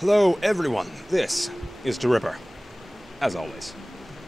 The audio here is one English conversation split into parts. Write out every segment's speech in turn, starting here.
Hello, everyone. This is Ripper. As always.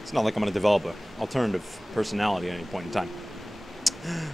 It's not like I'm going to develop an alternative personality at any point in time.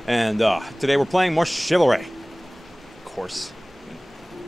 And uh, today we're playing more Chivalry. Of course.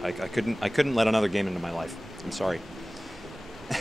I, I, couldn't, I couldn't let another game into my life. I'm sorry.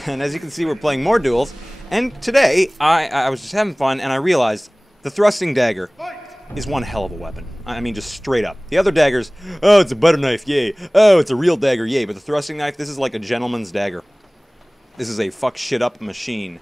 And as you can see, we're playing more duels. And today, I, I was just having fun, and I realized the thrusting dagger is one hell of a weapon. I mean, just straight up. The other daggers, oh, it's a butter knife, yay. Oh, it's a real dagger, yay. But the thrusting knife, this is like a gentleman's dagger. This is a fuck shit up machine.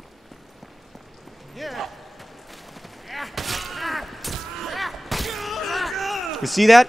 You see that?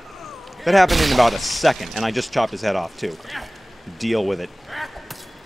That happened in about a second, and I just chopped his head off, too. Deal with it.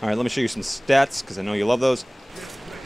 Alright, let me show you some stats, because I know you love those.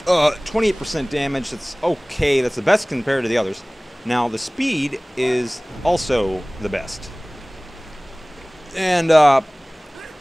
Uh, 28% damage, that's okay. That's the best compared to the others. Now, the speed is also the best. And, uh,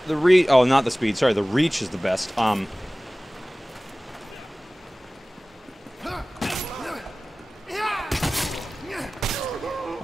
the re- oh, not the speed, sorry, the reach is the best. Um,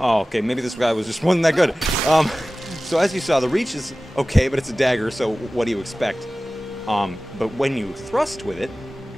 Oh, okay, maybe this guy was just wasn't that good. Um, so as you saw, the reach is okay, but it's a dagger, so what do you expect? Um, but when you thrust with it,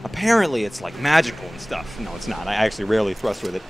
apparently it's like magical and stuff. No, it's not. I actually rarely thrust with it,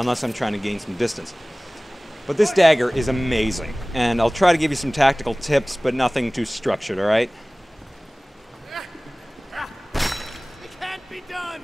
unless I'm trying to gain some distance. But this dagger is amazing, and I'll try to give you some tactical tips, but nothing too structured, alright? It can't be done!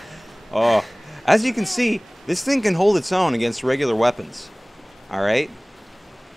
Oh, as you can see, this thing can hold its own against regular weapons. All right.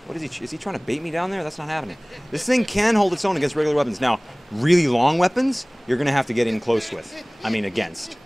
What is he? Is he trying to bait me down there? That's not happening. This thing can hold its own against regular weapons. Now, really long weapons, you're gonna have to get in close with. I mean, against.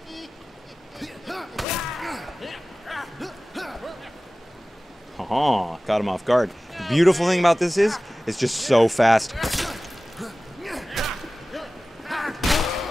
Haha, caught him off guard. The beautiful thing about this is, it's just so fast.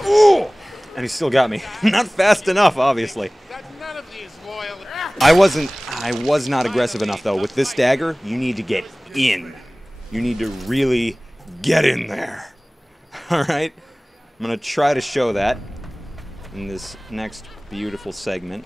Ooh! And he still got me. Not fast enough, obviously. I wasn't. I was not aggressive enough though. With this dagger, you need to get in. You need to really get in there. All right. I'm gonna try to show that in this next beautiful segment.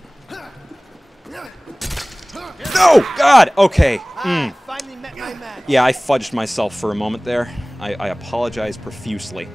No, God. Okay. Mm. Finally met my match. Yeah, I fudged myself for a moment there. I, I apologize profusely.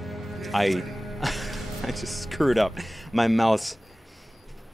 I I just screwed up. My mouse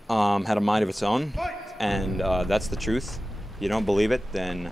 um, had a mind of its own, and uh, that's the truth. You don't believe it, then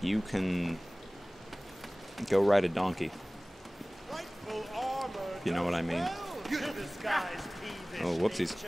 you can go ride a donkey. You know what I mean? Oh, whoopsies.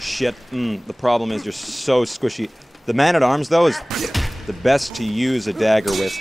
Shit. Mm, the problem is you're so squishy. The man at arms though is the best to use a dagger with.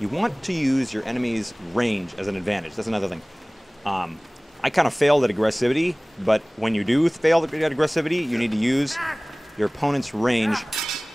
You want to use your enemy's range as an advantage. That's another thing. Um, I kind of failed at aggressivity, but when you do fail at aggressivity, you need to use your opponent's range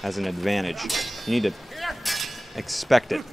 as an advantage. You need to expect it.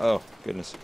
Oh, goodness.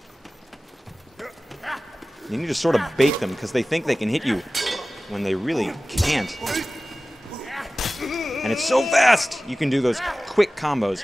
You need to sort of bait them because they think they can hit you when they really can't. And it's so fast! You can do those quick combos.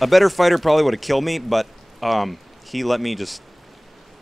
A better fighter probably would have killed me, but um, he let me just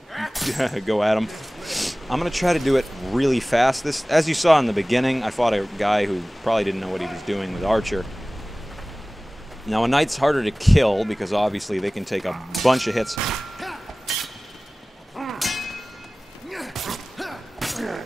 go at him. I'm gonna try to do it really fast. This, as you saw in the beginning, I fought a guy who probably didn't know what he was doing with Archer. Now a knight's harder to kill because obviously they can take a bunch of hits.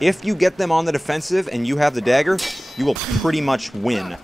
If you get them on the defensive and you have the dagger, you will pretty much win.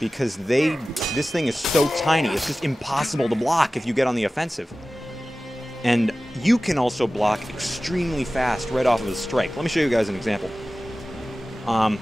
Because they, this thing is so tiny, it's just impossible to block if you get on the offensive. And you can also block extremely fast right off of the strike. Let me show you guys an example. Um,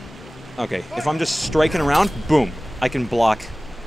okay, if I'm just striking around, boom, I can block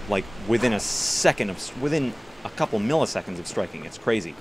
like within a second of, within a couple milliseconds of striking. It's crazy.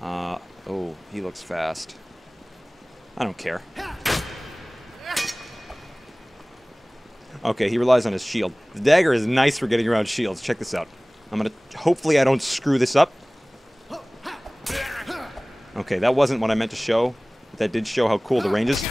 Uh, oh, he looks fast. I don't care. Okay, he relies on his shield. The dagger is nice for getting around shields. Check this out. I'm gonna... Hopefully I don't screw this up. Okay, that wasn't what I meant to show. But that did show how cool the range is.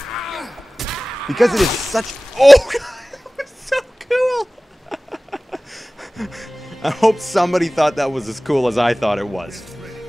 because it is such. Oh, God, so cool. I hope somebody thought that was as cool as I thought it was,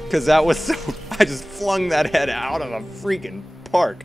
because that was so. I just flung that head out of a freaking park.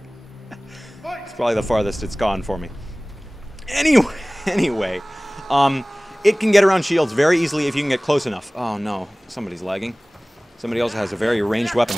It's probably the farthest it's gone for me. Anyway, anyway, um, it can get around shields very easily if you can get close enough. Oh no, somebody's lagging. Somebody else has a very ranged weapon.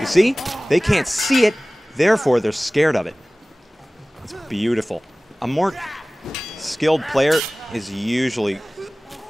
You see? They can't see it, therefore they're scared of it. It's beautiful. A more skilled player is usually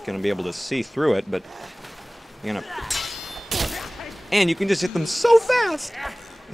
going to be able to see through it, but you're going to... And you can just hit them so fast!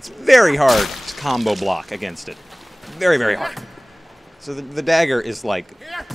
It's very hard to combo block against it. Very, very hard. So the, the dagger is like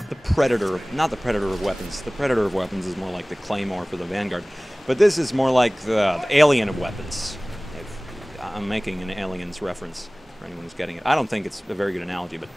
the predator, not the predator of weapons. The predator of weapons is more like the claymore for the vanguard. But this is more like the, the alien of weapons. If I'm making an aliens reference for anyone who's getting it. I don't think it's a very good analogy, but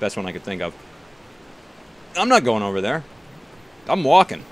best one I could think of. I'm not going over there. I'm walking.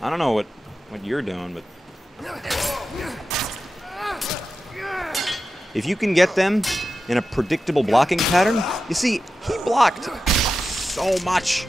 I don't know what, what you're doing, but... If you can get them in a predictable blocking pattern, you see, he blocked so much.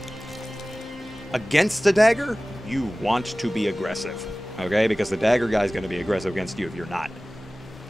Against the dagger, you want to be aggressive, okay? Because the dagger guy is going to be aggressive against you if you're not.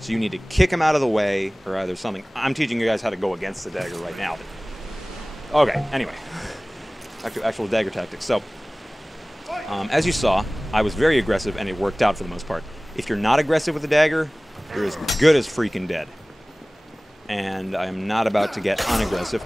So you need to kick him out of the way, or either something. I'm teaching you guys how to go against the dagger right now. Okay, anyway. To actual dagger tactics. So, um, as you saw, I was very aggressive, and it worked out for the most part. If you're not aggressive with the dagger, you're as good as freaking dead. And I am not about to get unaggressive.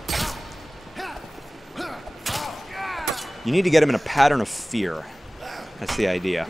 You need to get them in a pattern of fear. That's the idea.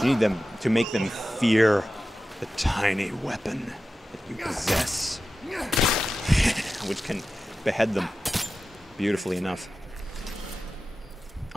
You need them to make them fear the tiny weapon that you possess. Which can behead them beautifully enough.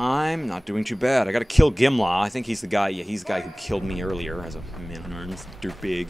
I'm not doing too bad. I gotta kill Gimla. I think he's the guy. Yeah, he's the guy who killed me earlier as a man arms. Dirt big.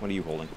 What are you holding?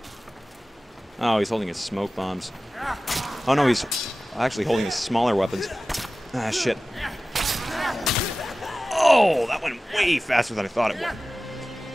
Oh, he's holding his smoke bombs. Oh no, he's actually holding his smaller weapons. Ah, shit. Oh, that went way faster than I thought it would.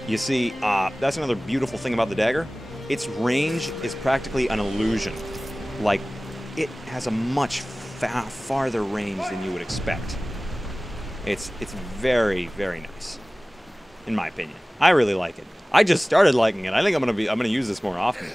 You see, uh, that's another beautiful thing about the dagger. Its range is practically an illusion. Like, it has a much fa farther range than you would expect. It's it's very very nice, in my opinion. I really like it. I just started liking it. I think I'm gonna be I'm gonna use this more often.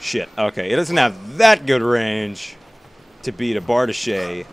Shit. Okay, it doesn't have that good range to beat a Bardiche.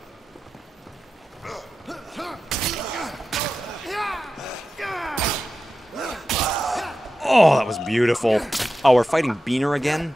Oh, that was beautiful. Oh, we're fighting Beaner again?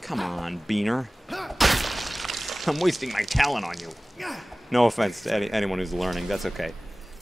Come on, Beaner. I'm wasting my talent on you. No offense to any, anyone who's learning. That's okay.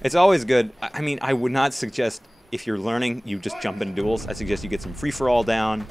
It's always good. I, mean, I would not suggest if you're learning, you just jump into duels. I suggest you get some free-for-all down.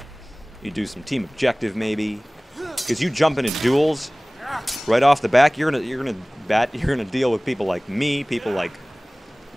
You do some team objective, maybe. Because you jump into duels right off the back, you're gonna you're gonna bat you're gonna deal with people like me, people like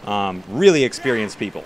um, really experienced people.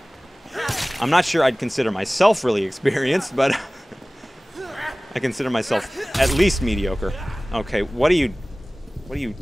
I'm not sure I'd consider myself really experienced, but I consider myself at least mediocre. Okay, what do you what do you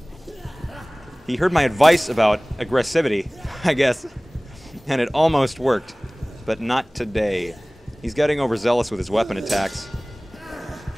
he heard my advice about aggressivity, I guess, and it almost worked, but not today. He's getting overzealous with his weapon attacks.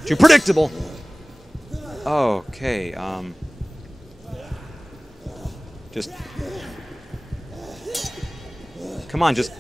Too predictable! Okay, um... Just... Come on, just...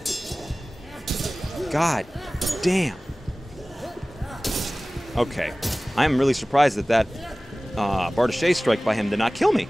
God damn. Okay. I am really surprised that that uh, strike by him did not kill me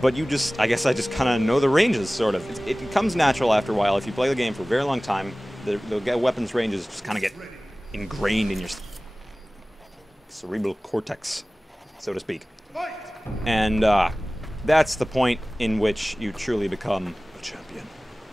but you just, I guess I just kind of know the ranges, sort of. It, it, comes natural after a while. If you play the game for a very long time, the, the weapons ranges just kind of get ingrained in your cerebral cortex, so to speak. And uh, that's the point in which you truly become a champion.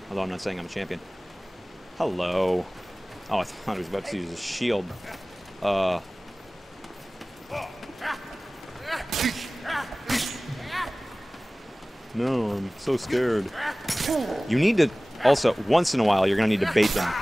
Although I'm not saying I'm a champion. Hello. Oh, I thought I was about to use a shield. Uh... No, I'm so scared. You need to, also, once in a while, you're going to need to bait them.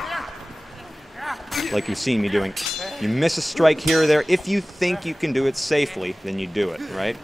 Like you've seen me doing. You miss a strike here or there. If you think you can do it safely, then you do it, right?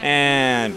And...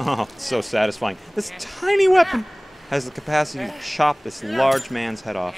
Oh, so satisfying. This tiny weapon has the capacity to chop this large man's head off.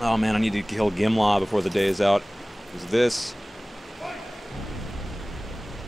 Oh man, I need to kill Gimla before the day is out. Is this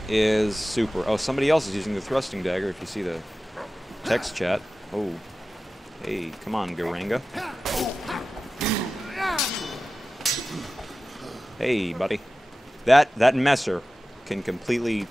is super. Oh, somebody else is using the thrusting dagger if you see the text chat. Oh. Hey, come on, Garanga. Hey, buddy. That that messer can completely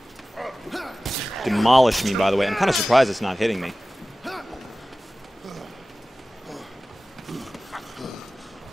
demolish me, by the way. I'm kind of surprised it's not hitting me.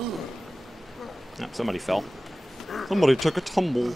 Oh, somebody fell. Somebody took a tumble.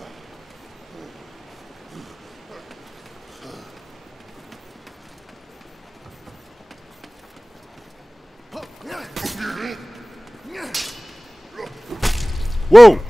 Whoa!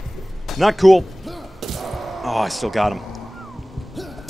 Not cool. Oh, I still got him.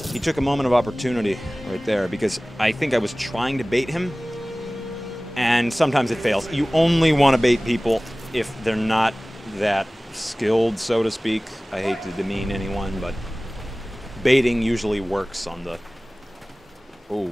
He took a moment of opportunity right there because I think I was trying to bait him, and sometimes it fails. You only want to bait people if they're not that skilled, so to speak. I hate to demean anyone, but baiting usually works on the. Oh,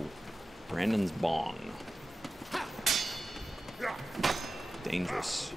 Brandon's bong. Dangerous.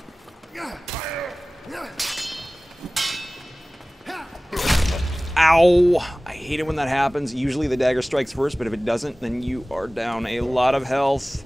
Ow! I hate it when that happens. Usually the dagger strikes first, but if it doesn't, then you are down a lot of health.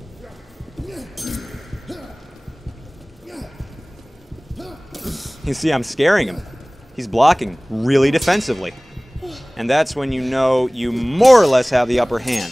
You see, I'm scaring him. He's blocking really defensively. And that's when you know you more or less have the upper hand.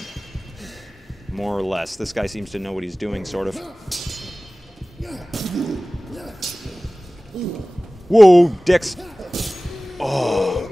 More or less. This guy seems to know what he's doing, sort of. Whoa, dicks. Oh,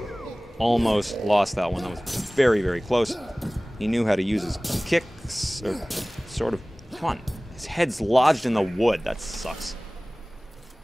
almost lost that one. That was very, very close. He knew how to use his kicks, or sort of. Come on. His head's lodged in the wood. That sucks.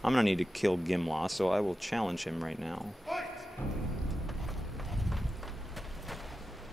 I'm gonna need to kill Gimla, so I will challenge him right now.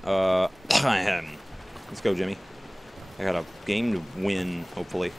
Uh, let's go, Jimmy. I got a game to win, hopefully.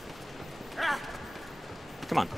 Come on.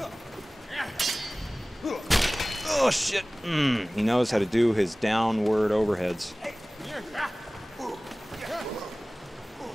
Oh, shit. Mm, he knows how to do his downward overheads.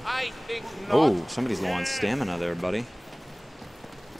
I think not. Oh, somebody's low on stamina there, buddy.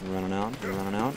You running out? You running out?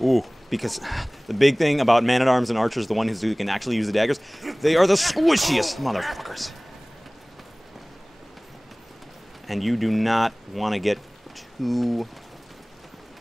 Ooh, because the big thing about man-at-arms and archers, the one who can actually use the daggers, they are the squishiest motherfuckers. And you do not want to get too...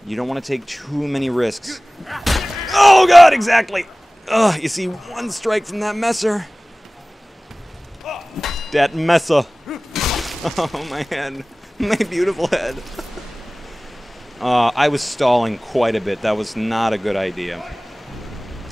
You don't want to take too many risks. Oh god, exactly! Ugh, you see one strike from that messer. That messer. Oh, my head. My beautiful head. Uh, I was stalling quite a bit. That was not a good idea.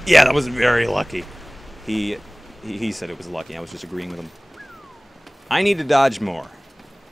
Yeah, that was very lucky. He, he, he said it was lucky. I was just agreeing with him. I need to dodge more.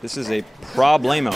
This is a problemo.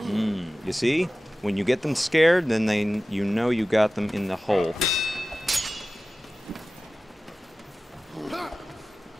Mm, you see? When you get them scared, then they you know you got them in the hole.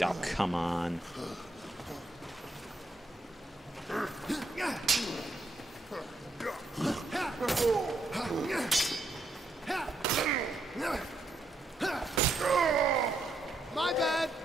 Oh, come on.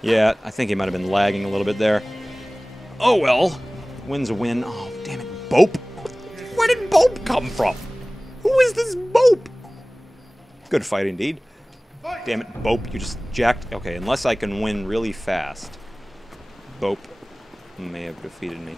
Yeah, I think he might have been lagging a little bit there. Oh well. Win's a win. Oh, damn it. Bope? Where did Bope come from? Who is this Bope? Good fight indeed. Damn it, Bope, you just jacked. Okay, unless I can win really fast, Bope may have defeated me.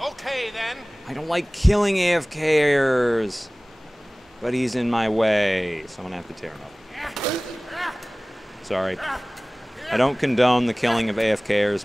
Okay then. I don't like killing AFKers, but he's in my way, so I'm gonna have to tear him up. Sorry. I don't condone the killing of AFKers,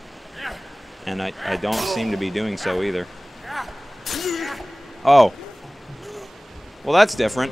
and I, I don't seem to be doing so either. Oh. Well, that's different.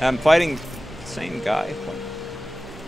I'm fighting the same guy.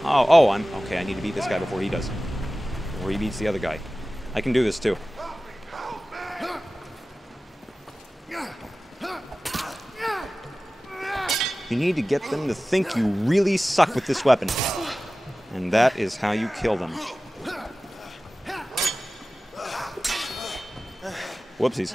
Oh, oh, I'm okay. I need to beat this guy before he does. Before he beats the other guy. I can do this too. You need to get them to think you really suck with this weapon. And that is how you kill them. Whoopsies.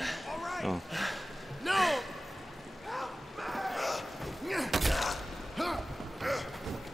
Oh.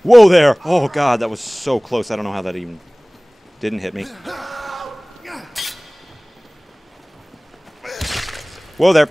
Whoa there! Oh god, that was so close. I don't know how that even didn't hit me. Whoa there!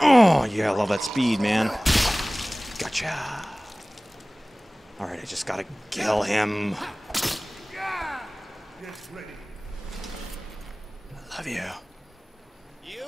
Oh yeah, I love that speed, man. Gotcha. Alright, I just gotta kill him. I love you.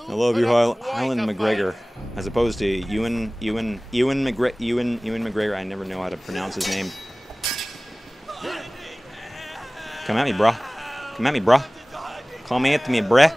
I love you, up Hyl- quite Highland a McGregor, as opposed to Ewan, Ewan, Ewan McGregor, Ewan, Ewan McGregor. I never know how to pronounce his name. Come at me, bruh. Come at me, bruh. Come at me, bruh.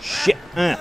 Shit. Uh.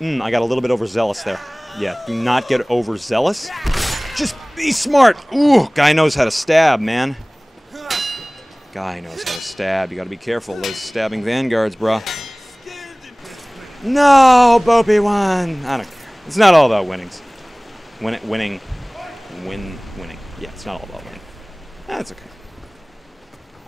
Mm, I got a little bit overzealous there. Yeah, do not get overzealous. Just be smart. Ooh, guy knows how to stab, man. Guy knows how to stab. You gotta be careful. Those stabbing vanguards, bruh. No, Bopey won. I don't care. It's not all about winnings. Win it, winning, win, winning. Yeah, it's not all about winning. That's okay.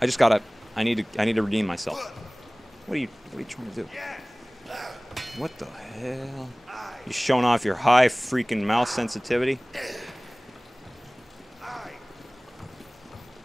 I just gotta. I need to. I need to redeem myself. What are you? What are you trying to do? What the hell? You showing off your high freaking mouth sensitivity?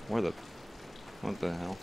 Where the? What the hell?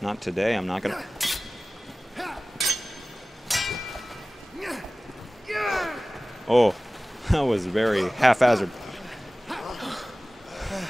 Not today. I'm not gonna. Oh, that was very haphazard.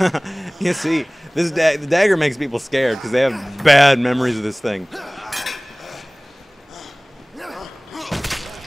you see, this da- the dagger makes people scared because they have bad memories of this thing.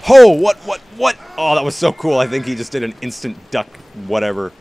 Oh, what, what, what? Oh, that was so cool. I think he just did an instant duck, whatever.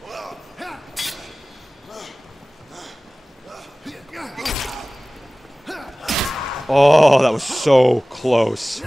Oh, that was so close.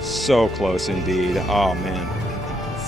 So close indeed. Oh, man.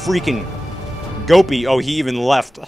Freaking Gopi. Oh, he even left.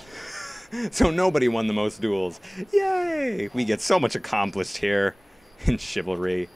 so nobody won the most duels. Yay! We get so much accomplished here in chivalry.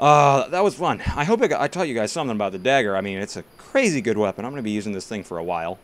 Uh, that was fun. I hope I, got, I taught you guys something about the dagger. I mean, it's a crazy good weapon. I'm going to be using this thing for a while.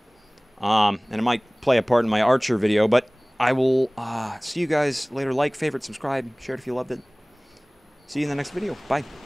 Um, and it might play a part in my archer video, but I will uh, see you guys later. Like, favorite, subscribe, share it if you loved it. See you in the next video. Bye.